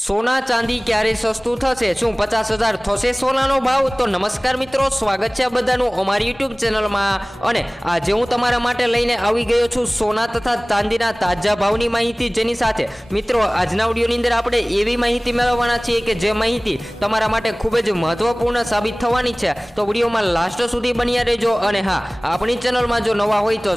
સોના ચાંદી ક્યારે સસ્તું થશે? શું પચાસ હજાર થશે સોનાનો ભાવ? તો નમસ્કાર મિત્રો, સ્વાગત છે બધાનું અમારી યુટ્યુબ ચેનલમાં. અને આજે હું તમારા માટે લઈને આવી ગયો છું સોના તથા ચાંદીના તાજા ભાવની માહિતી જેની સાથે. મિત્રો, આજના વિડીયોની અંદર આપણે એવી માહિતી મેળવવાના છીએ કે જે માહિતી તમારા માટે ખૂબ જ મહત્વપૂર્ણ સાબિત થવાની છે. તો વિડીયોમાં લાસ્ટ સુધી બન્યા રહેજો. અને હા, આપણી ચેનલમાં જો નવા હોય તો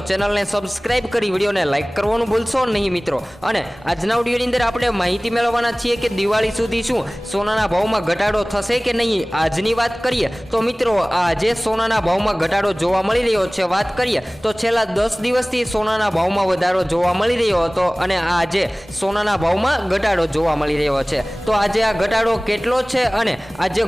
ચેનલને સબસ્ક્રાઇબ કરી વિડીયોને લાઇક કરવાનું ભૂલશો નહીં મિત્રો. અને આજના વિડીયોની અંદર આપણે માહિતી મેળવવાના છીએ કે દિવાળી સુધી શું? સોનાના ભાવમાં ઘટાડો થશે કે નહીં? આજની વાત કરીએ તો મિત્રો, આજે સોનાના ભાવમાં ઘટાડો જોવા મળી રહ્યો છે. વાત કરીએ તો છેલ્લા દસ દિવસથી સોનાના ભાવમાં વધારો જોવા મળી રહ્યો હતો અને આજે સોનાના ભાવમાં ઘટાડો જોવા મળી રહ્યો છે. તો આજે આ ઘટાડો કેટલો છે અને આજે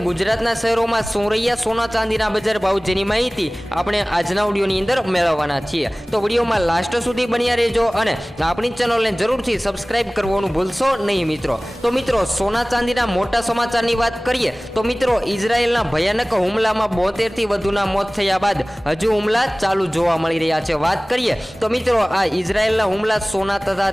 ગુજરાતના શહેરોમાં શું રહ્યા સોના ચાંદીના બજાર ભાવ જેની માહિતી આપણે આજના ઓડિયોની અંદર મેળવવાના છીએ. તો વિડીયોમાં લાસ્ટ સુધી બન્યા રહેજો અને આપણી ચેનલને જરૂરથી સબસ્ક્રાઇબ કરવાનું ભૂલશો નહીં મિત્રો. તો મિત્રો સોના ચાંદીના મોટા સમાચારની વાત કરીએ, તો મિત્રો, ઇઝરાયેલના ભયાનક હુમલામાં બોતેરથી વધુના મોત થયા બાદ હજુ હુમલા ચાલુ જોવા મળી રહ્યા છે. વાત કરીએ, તો મિત્રો, આ ઇઝરાયેલના હુમલા સોના તથા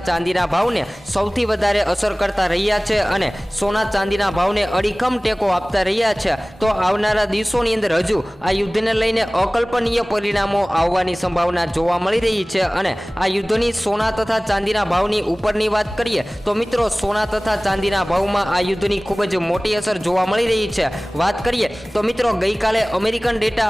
ચાંદીના ભાવને સૌથી વધારે અસર કરતા રહ્યા છે અને સોના ચાંદીના ભાવને અડીખમ ટેકો આપતા રહ્યા છે. તો આવનારા દિવસોની અંદર હજુ આ યુદ્ધને લઈને અકલ્પનીય પરિણામો આવવાની સંભાવના જોવા મળી રહી છે અને આ યુદ્ધની સોના તથા ચાંદીના ભાવની ઉપરની વાત કરીએ, તો મિત્રો, સોના તથા ચાંદીના ભાવમાં આ યુદ્ધની ખૂબ જ મોટી અસર જોવા મળી રહી છે. વાત કરીએ તો મિત્રો ગઈકાલે અમેરિકન ડેટા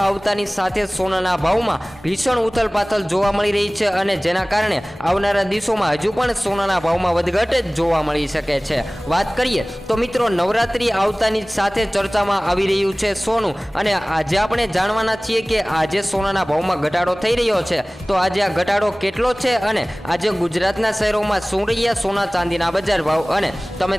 આવતાની સાથે સોનાના ભાવમાં ભીષણ ઉથલપાથલ જોવા મળી રહી છે અને જેના કારણે આવનારા દિવસોમાં હજુ પણ સોનાના ભાવમાં વધઘટ જોવા મળી શકે છે. વાત કરીએ તો મિત્રો નવરાત્રિ આવતાની સાથે ચર્ચામાં આવી રહ્યું છે સોનું અને આજે આપણે જાણવાના છીએ કે આજે સોનાના ભાવમાં ઘટાડો થઈ રહ્યો છે. તો આજે આ ઘટાડો કેટલો છે અને આજે ગુજરાતના શહેરોમાં શું રહ્યા સોના ચાંદીના બજાર ભાવ અને તમે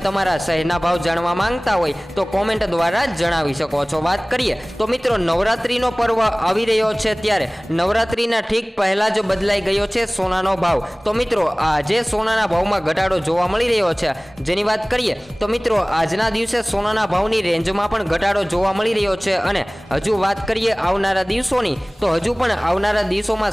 તમારા શહેરના ભાવ જાણવા માંગતા હોય તો કોમેન્ટ દ્વારા જણાવી શકો છો. વાત કરીએ તો મિત્રો, નવરાત્રીનો પર્વ આવી રહ્યો છે ત્યારે નવરાત્રિના ઠીક પહેલાં જ બદલાઈ ગયો છે સોનાનો ભાવ. તો મિત્રો, આજે સોનાના ભાવમાં ઘટાડો જોવા મળી રહ્યો છે. જેની વાત કરીએ તો મિત્રો, આજના દિવસે સોનાના ભાવની રેન્જમાં પણ ઘટાડો જોવા મળી રહ્યો છે અને હજુ વાત કરીએ આવનારા દિવસોની, તો હજુ પણ આવનારા દિવસોમાં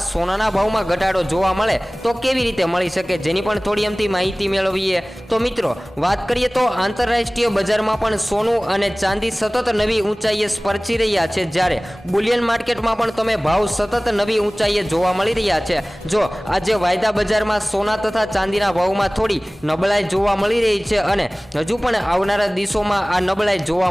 સોનાના ભાવમાં ઘટાડો જોવા મળે તો કેવી રીતે મળી શકે? જેની પણ થોડી અમથી માહિતી મેળવીએ. તો મિત્રો, વાત કરીએ તો આંતરરાષ્ટ્રીય બજારમાં પણ સોનું અને ચાંદી સતત નવી ઊંચાઈએ સ્પર્શી રહ્યા છે. જ્યારે બુલિયન માર્કેટમાં પણ તમે ભાવ સતત નવી ઊંચાઈએ જોવા મળી રહ્યા છે. જો આજે વાયદા બજારમાં સોના તથા ચાંદીના ભાવમાં થોડી નબળાઈ જોવા મળી રહી છે અને હજુ પણ આવનારા દિવસોમાં આ નબળાઈ જોવા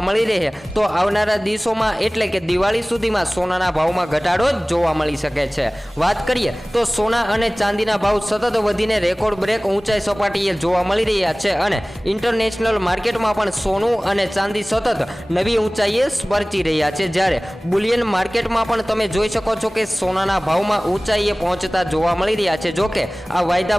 મળી રહે, તો આવનારા દિવસોમાં એટલે કે દિવાળી સુધીમાં સોનાના ભાવમાં ઘટાડો જ જોવા મળી શકે છે. વાત કરીએ તો સોના અને ચાંદીના ભાવ સતત વધીને રેકોર્ડ બ્રેક ઊંચાઈ સપાટીએ જોવા મળી રહ્યા છે અને ઇન્ટરનેશનલ માર્કેટમાં પણ સોનું અને ચાંદી સતત નવી ઊંચાઈએ સ્પર્શી રહ્યા છે. જ્યારે બુલિયન માર્કેટમાં પણ તમે જોઈ શકો છો કે સોનાના ભાવમાં ઊંચાઈએ પહોંચતા જોવા મળી રહ્યા છે. જોકે, આ વાયદા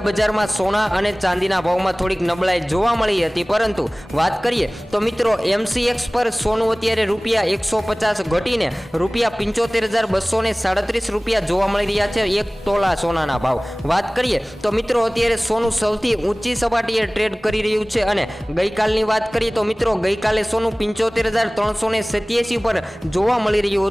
બજારમાં સોના અને ચાંદીના ભાવમાં થોડીક નબળાઈ જોવા મળી હતી. પરંતુ વાત કરીએ તો મિત્રો, એમસીએક્સ પર સોનું અત્યારે રૂપિયા એકસો પચાસ ઘટીને રૂપિયા પંચોતેર હજાર બસો ને સાડત્રીસ રૂપિયા જોવા મળી રહ્યા છે. એક તોલા સોનાના ભાવ. વાત કરીએ તો મિત્રો, અત્યારે સોનું સૌથી ઊંચી સપાટીએ ટ્રેડ કરી રહ્યું છે અને ગઈકાલની વાત કરીએ તો મિત્રો, ગઈકાલે સોનું પંચોતેર હજાર ત્રણસો ને સત્યાસી પર જોવા મળી રહ્યું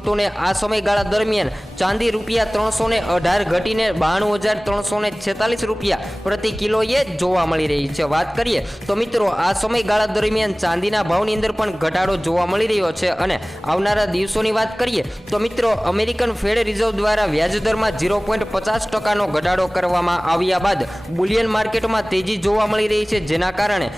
હતું ને આ સમયગાળા દરમિયાન ચાંદી રૂપિયા ત્રણસો ને અઢાર ઘટીને બાણું હજાર ત્રણસો ને છેતાલીસ રૂપિયા પ્રતિ કિલોએ જોવા મળી રહી છે. વાત કરીએ તો મિત્રો, આ સમયગાળા દરમિયાન ચાંદીના ભાવની અંદર પણ ઘટાડો જોવા મળી રહ્યો છે અને આવનારા દિવસોની વાત કરીએ તો મિત્રો, અમેરિકન ફેડ રિઝર્વ દ્વારા વ્યાજદરમાં ઝીરો પોઈન્ટ પચાસ ટકાનો ઘટાડો કરવામાં આવ્યા બાદ બુલિયન માર્કેટમાં તેજી જોવા મળી રહી છે, જેના કારણે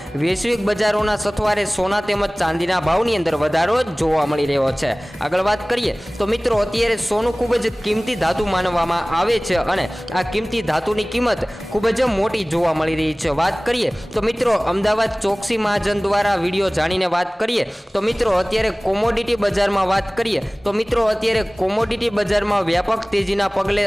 વૈશ્વિક બજારોના સથવારે સોના તેમજ ચાંદીના ભાવની અંદર વધારો જોવા મળી રહ્યો છે. આગળ વાત કરીએ તો મિત્રો, અત્યારે સોનું ખૂબ જ કિંમતી ધાતુ માનવામાં આવે છે અને આ કિંમતી ધાતુની કિંમત ખૂબ જ મોટી જોવા મળી રહી છે. વાત કરીએ તો મિત્રો, અમદાવાદ ચોકસી મહાજન દ્વારા વીડિયો જાણીને વાત કરીએ તો મિત્રો, અત્યારે કોમોડિટી બજારમાં વાત કરીએ તો મિત્રો, અત્યારે કોમોડિટી બજારમાં વ્યાપક તેજીના પગલે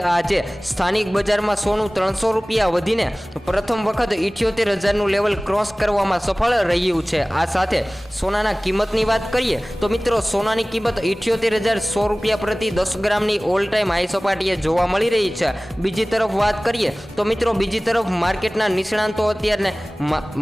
આજે સ્થાનિક બજારમાં સોનું ત્રણસો રૂપિયા વધીને પ્રથમ વખત ઇઠ્યોતેર હજારનું લેવલ ક્રોસ કરવામાં સફળ રહ્યું છે. આ સાથે સોનાના કિંમતની વાત કરીએ તો મિત્રો, સોનાની કિંમત ઇઠ્યોતેર હજાર સો રૂપિયા પ્રતિ દસ ગ્રામની ઓલ ટાઈમ હાઈ સપાટીએ જોવા મળી રહી છે. બીજી તરફ વાત કરીએ તો મિત્રો, બીજી તરફ માર્કેટના નિષ્ણાંતો અત્યારે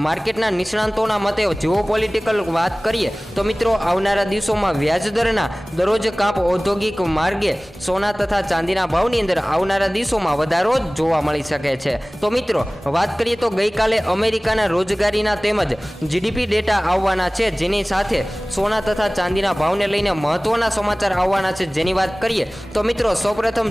માર્કેટના નિષ્ણાંતોના મતે જીઓ પોલિટિકલ વાત કરીએ તો મિત્રો, આવનારા દિવસોમાં વ્યાજદરના દરરોજ કાપ ઔદ્યોગિક માર્ગે સોના તથા ચાંદીના ભાવની અંદર આવનારા દિવસોમાં વધારો જોવા મળી શકે છે. તો મિત્રો, વાત કરીએ તો ગઈકાલે અમેરિકાના રોજગારીના તેમજ જીડીપી ડેટા આવવાના છે, જેની સાથે સોના તથા ચાંદીના ભાવને લઈને મહત્વના સમાચાર આવવાના છે, જેની વાત કરીએ તો મિત્રો સૌપ્રથમ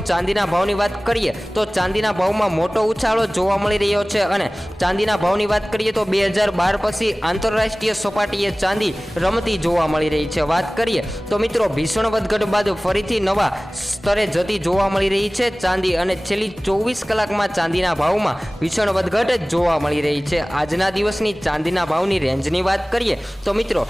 ચાંદીના ભાવની વાત કરીએ તો ચાંદીના ભાવમાં મોટો ઉછાળો જોવા મળી રહ્યો છે અને ચાંદીના ભાવની વાત કરીએ તો બે હજાર બાર પછી આંતરરાષ્ટ્રીય સપાટીએ ચાંદી રમતી જોવા મળી રહી છે. વાત કરીએ તો મિત્રો ભીષણ વધઘટ બાદ ફરીથી નવા સ્તરે જતી જોવા મળી રહી છે. ચાંદી અને છેલ્લી ચોવીસ કલાકમાં ચાંદીના ભાવમાં ભીષણ વધઘટ જોવા મળી રહી છે. આજના દિવસની ચાંદીના ભાવની રેન્જની વાત કરીએ, તો મિત્રો,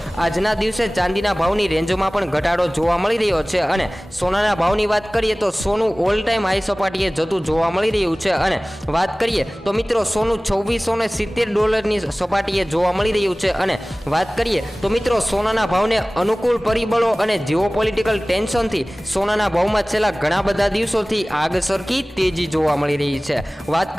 આજના દિવસે ચાંદીના ભાવની રેન્જમાં પણ ઘટાડો જોવા મળી રહ્યો છે અને સોનાના ભાવની વાત કરીએ, તો સોનું ઓલ ટાઈમ હાઈ સપાટીએ જતું જોવા મળી રહ્યું છે. અને વાત કરીએ, તો મિત્રો, સોનું છવ્વીસો ને સિત્તેર ડોલરની સપાટીએ જોવા મળી રહ્યું છે. અને વાત કરીએ, તો મિત્રો, સોનાના ભાવને અનુકૂળ પરિબળો અને જીઓપોલિટિકલ ટેન્શનથી સોનાના ભાવમાં છેલ્લા ઘણા બધા દિવસોથી આગ સરકી તેજી જોવા મળી રહી છે. વાત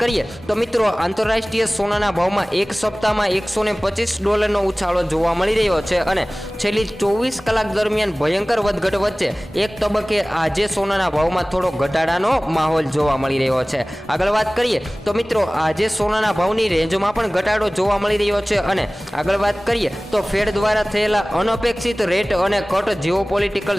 કરીએ, તો મિત્રો, આંતરરાષ્ટ્રીય સોનાના ભાવમાં એક સપ્તાહમાં એકસો ને પચીસ ડોલરનો ઉછાળો જોવા મળી રહ્યો છે અને છેલ્લી ચોવીસ કલાક દરમિયાન ભયંકર વધઘટ વચ્ચે એક તબક્કે આજે સોનાના ભાવમાં થોડો ઘટાડાનો માહોલ જોવા મળી રહ્યો છે. આગળ વાત કરીએ તો મિત્રો, આજે સોનાના ભાવની રેન્જમાં પણ ઘટાડો જોવા મળી રહ્યો છે અને આગળ વાત કરીએ તો ફેડ દ્વારા થયેલા અનપેક્ષિત રેટ અને કટ જીઓપોલિટિકલ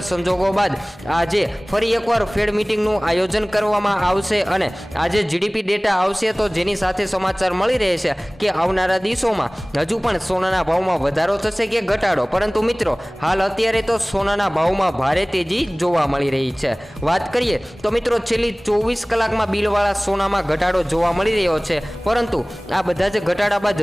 સંજોગો બાદ આજે ફરી એકવાર ફેડ મિટિંગનું આયોજન કરવામાં આવશે અને આજે જીડીપી ડેટા આવશે તો જેની સાથે સમાચાર મળી રહે છે કે આવનારા દિવસોમાં હજુ પણ સોનાના ભાવમાં વધારો થશે કે ઘટાડો? પરંતુ મિત્રો, હાલ અત્યારે તો સોનાના ભાવમાં ભારે તેજી જોવા મળી રહી છે. વાત કરીએ તો મિત્રો, છેલ્લી ચોવીસ કલાકમાં બિલવાળા સોનામાં ઘટાડો જોવા મળી રહ્યો છે. પરંતુ આ બધા જ ઘટાડા બાદ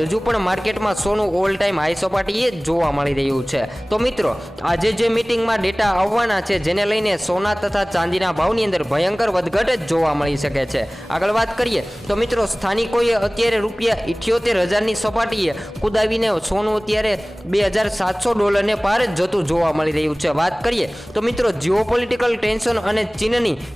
હજુ પણ માર્કેટમાં સોનું ઓલ ટાઈમ હાઈ સપાટીએ જોવા મળી રહ્યું છે. તો મિત્રો, આજે જે મિટિંગમાં ડેટા આવવાના છે, જેને લઈને સોના તથા ચાંદીના ભાવની અંદર ભયંકર વધઘટ જ જોવા મળી શકે છે. આગળ વાત કરીએ તો મિત્રો, સ્થાનિકોએ અત્યારે રૂપિયા ઇઠ્યોતેર હજારની સપાટીએ કુદાવીને સોનું અત્યારે બે હજાર સાતસો ડોલરને પાર જતું જોવા મળી રહ્યું છે. વાત કરીએ તો મિત્રો, જીઓપોલિટિકલ ટેન્શન અને ચીનની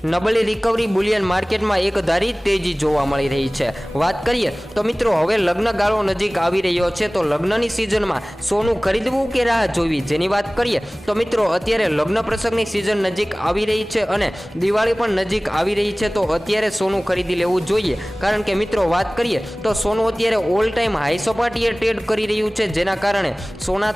નબળી રિકવરી બુલિયન માર્કેટમાં એક ધારી તેજી જોવા મળી રહી છે. વાત કરીએ તો મિત્રો, હવે લગ્ન ગાળો નજીક આવી રહ્યો છે. તો લગ્નની સિઝનમાં સોનું ખરીદવું કે રાહ જોવી? જેની વાત કરીએ તો મિત્રો, અત્યારે લગ્ન પ્રસંગની સિઝન નજીક આવી રહી છે અને દિવાળી પણ નજીક આવી રહી છે. તો અત્યારે સોનું ખરીદી લેવું જોઈએ. કારણ કે મિત્રો, વાત કરીએ તો સોનું અત્યારે ઓલ ટાઈમ હાઈ સપાટીએ ટ્રેડ કરી રહ્યું છે. જેના કારણે સોના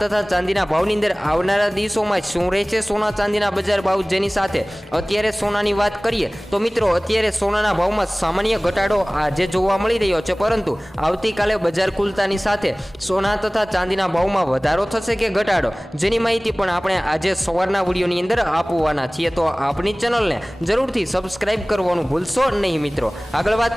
તથા ચાંદીના ભાવની અંદર આવનારા દિવસોમાં શું રહેશે? સોના ચાંદીના બજાર ભાવ જેની સાથે અત્યારે સોનાની વાત કરીએ તો મિત્રો, અત્યારે સોનાના ભાવમાં સામાન્ય ઘટાડો આજે જોવા મળી રહ્યો છે. પરંતુ આવતીકાલે બજાર ખુલતાની સાથે સોના તથા ચાંદીના ભાવમાં વધારો થશે કે ઘટાડો? જેની માહિતી પણ આપણે આજે સવારના વિડીયોની અંદર આપવાના છીએ. તો આપણી ચેનલને જરૂરથી સબસ્ક્રાઇબ કરવાનું ભૂલશો નહીં મિત્રો. આગળ વાત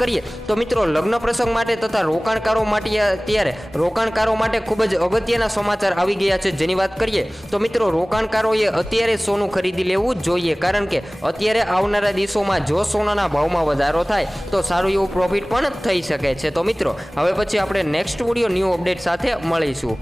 કરીએ તો મિત્રો, લગ્ન પ્રસંગ માટે તથા રોકાણકારો માટે અત્યારે રોકાણકારો માટે જ અગત્યના સમાચાર આવી ગયા છે. જેની વાત કરીએ તો મિત્રો, રોકાણકારોએ અત્યારે સોનું ખરીદી લેવું જોઈએ. કારણ કે અત્યારે આવનારા દિવસોમાં જો સોનાના ભાવમાં વધારો થાય, તો સારું એવું પ્રોફિટ પણ થઈ શકે છે. તો મિત્રો, હવે પછી આપણે નેક્સ્ટ વીડિયો ન્યૂ અપડેટ સાથે મળીશું.